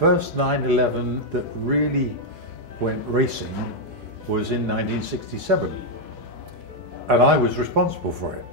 first 911 that really went racing was in 1967. And I was responsible for it.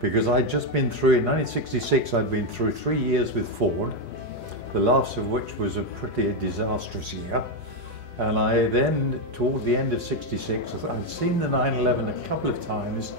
Because I'd just been through, in 1966, I'd been through three years with Ford, the last of which was a pretty disastrous year. And I then, toward the end of 66, I'd seen the 911 a couple of times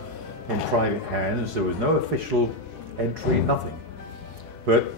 in private hands. There was no official entry, nothing. But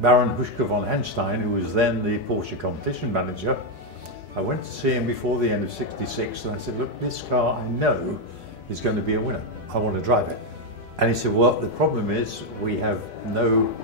Baron Huschke von Hanstein, who was then the Porsche competition manager, I went to see him before the end of 66 and I said, look, this car I know is going to be a winner. I want to drive it. And he said, well, the problem is we have no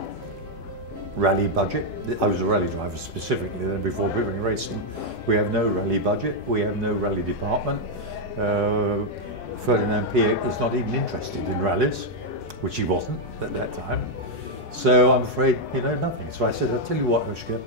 rally budget. I was a rally driver specifically then before Pickering Racing. We have no rally budget. We have no rally department. Uh, Ferdinand Piëch is not even interested in rallies, which he wasn't at that time. So I'm afraid, you know, nothing. So I said, I'll tell you what, Huschke,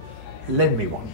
lend me one.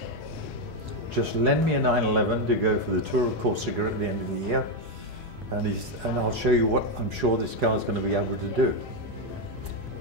Just lend me a 911 to go for the Tour of Corsica at the end of the year. And, and I'll show you what I'm sure this car is going to be able to do.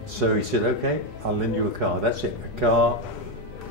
So he said, okay, I'll lend you a car. That's it, a car,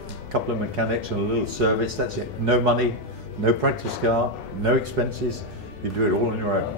a couple of mechanics and a little service, that's it. No money, no practice car, no expenses. You do it all on your own.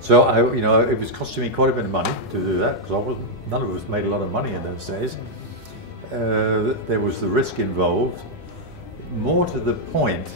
So I, you know, it was costing me quite a bit of money to do that because I wasn't. None of us made a lot of money in those days. Uh, there was the risk involved. More to the point,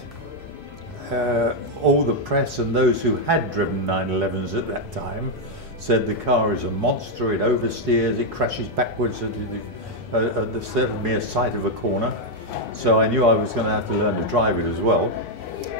uh, all the press and those who had driven 911s at that time said the car is a monster. It oversteers. It crashes backwards at the, uh, at the mere sight of a corner. So I knew I was going to have to learn to drive it as well.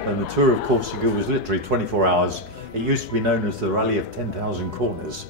And the Tour of Corsica was literally 24 hours it used to be known as the Rally of 10,000 Corners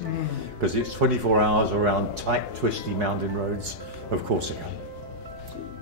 because mm. it's 24 hours around tight, twisty mountain roads of Corsica.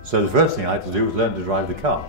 So the first thing I had to do was learn to drive the car.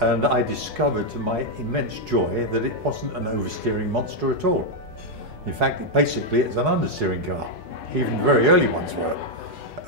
And I discovered to my immense joy that it wasn't an oversteering monster at all. In fact, it basically it's an understeering car. Even very early ones were.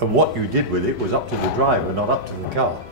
And what you did with it was up to the driver, not up to the car.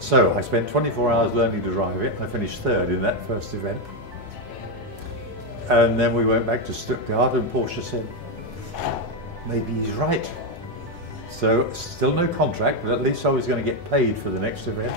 So I spent 24 hours learning to drive it. I finished third in that first event. And then we went back to Stuttgart and Porsche said, maybe he's right. So still no contract, but at least I was going to get paid for the next event,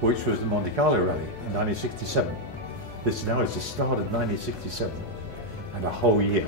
which was the Monte Carlo Rally in 1967. This now is the start of 1967 and a whole year.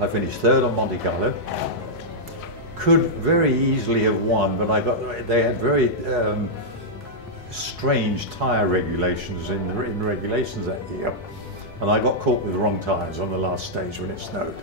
I finished third on Monte Carlo. Could very easily have won, but I got they had very um, strange tyre regulations in, the, in regulations that year and I got caught with the wrong tyres on the last stage when it snowed.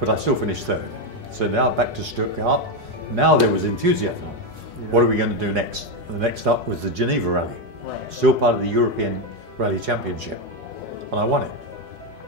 But I still finished third. So now back to Stuttgart. Now there was enthusiasm. Yeah. What are we going to do next? The next up was the Geneva Rally, right. still part of the European Rally Championship, and I won it.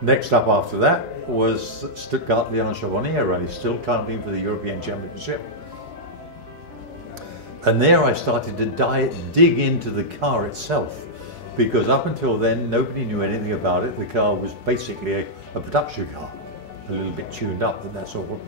Next up after that was Stuttgart Lyon Charbonnières Rally, still counting for the European Championship. And there I started to diet, dig into the car itself because up until then nobody knew anything about it. The car was basically a, a production car, a little bit tuned up and that's all.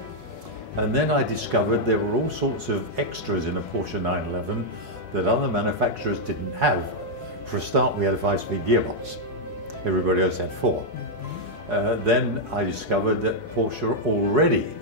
And then I discovered there were all sorts of extras in a Porsche 911 that other manufacturers didn't have. For a start, we had a five-speed gearbox. Everybody else had four. Uh, then I discovered that Porsche already,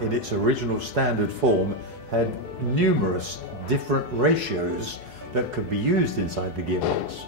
in its original standard form, had numerous different ratios that could be used inside the gearbox.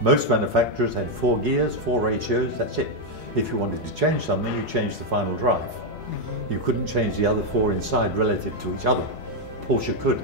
Most manufacturers had four gears, four ratios, that's it. If you wanted to change something, you changed the final drive. Mm -hmm. You couldn't change the other four inside relative to each other. Porsche could.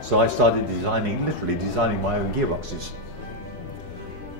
So I started designing, literally designing my own gearboxes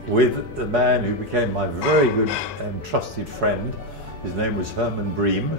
with the man who became my very good and trusted friend. His name was Herman Bream.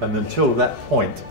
And until that point,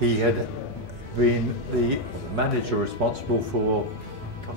he had been the manager responsible for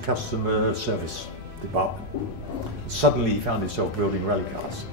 customer service department. Suddenly he found himself building rally cars.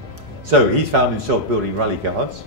So he found himself building rally cars.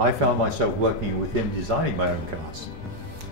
I found myself working with him designing my own cars.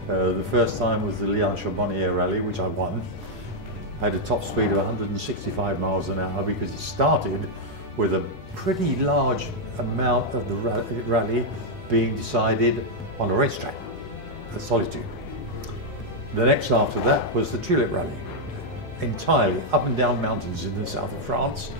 Uh, the first time was the Lyon Charbonnières rally, which I won. I had a top speed of 165 miles an hour because it started with a pretty large amount of the rally being decided on a racetrack at Solitude. The next after that was the Tulip Rally, entirely up and down mountains in the south of France.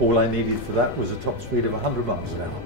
All I needed for that was a top speed of 100 miles an hour.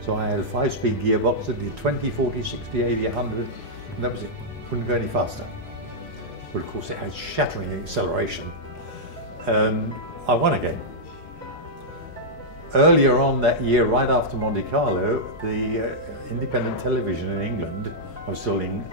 So I had a five-speed gearbox that did 20, 40, 60, 80, 100 and that was it. Wouldn't go any faster. But of course, it had shattering acceleration. And I won again. Earlier on that year, right after Monte Carlo, the uh, independent television in England, I was still in,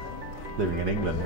living in England,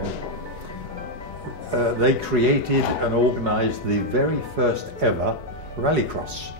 uh, they created and organised the very first ever rallycross,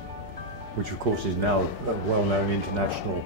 which of course is now a well-known international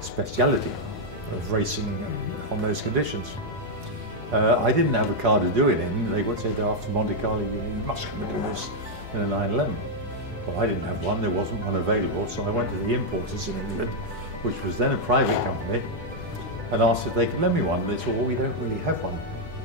speciality of racing on those conditions. Uh, I didn't have a car to do it in. They would say after Monte Carlo, you must come and do this in a 911. Well, I didn't have one. There wasn't one available, so I went to the importers in England, which was then a private company, and asked if they could lend me one. They said, well, we don't really have one.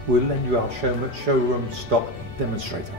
We'll lend you our showroom stock demonstrator.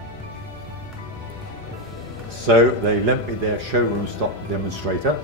So they lent me their showroom stock demonstrator,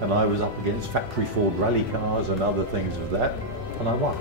and I was up against factory Ford rally cars and other things of that, and I won.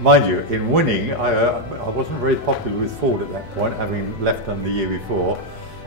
Mind you, in winning, I, uh, I wasn't very popular with Ford at that point, having left them the year before.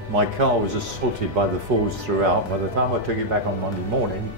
My car was assaulted by the Fords throughout. By the time I took it back on Monday morning,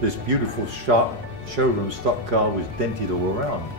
this beautiful sharp showroom stock car was dented all around.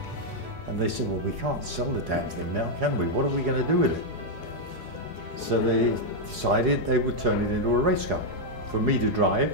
And they said, well, we can't sell the damn thing now, can we? What are we going to do with it? So they decided they would turn it into a race car for me to drive.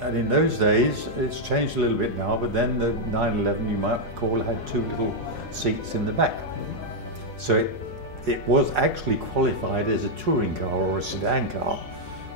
And in those days, it's changed a little bit now, but then the 911, you might recall, had two little seats in the back. So it, it was actually qualified as a touring car or a sedan car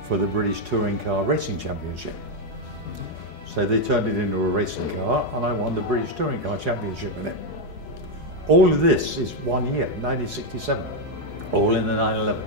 for the British Touring Car Racing Championship. So they turned it into a racing car and I won the British Touring Car Championship in it. All of this is one year, 1967, all in the 911.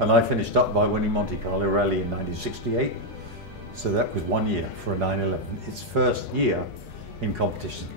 And I finished up by winning Monte Carlo Rally in 1968. So that was one year for a 911, its first year in competition.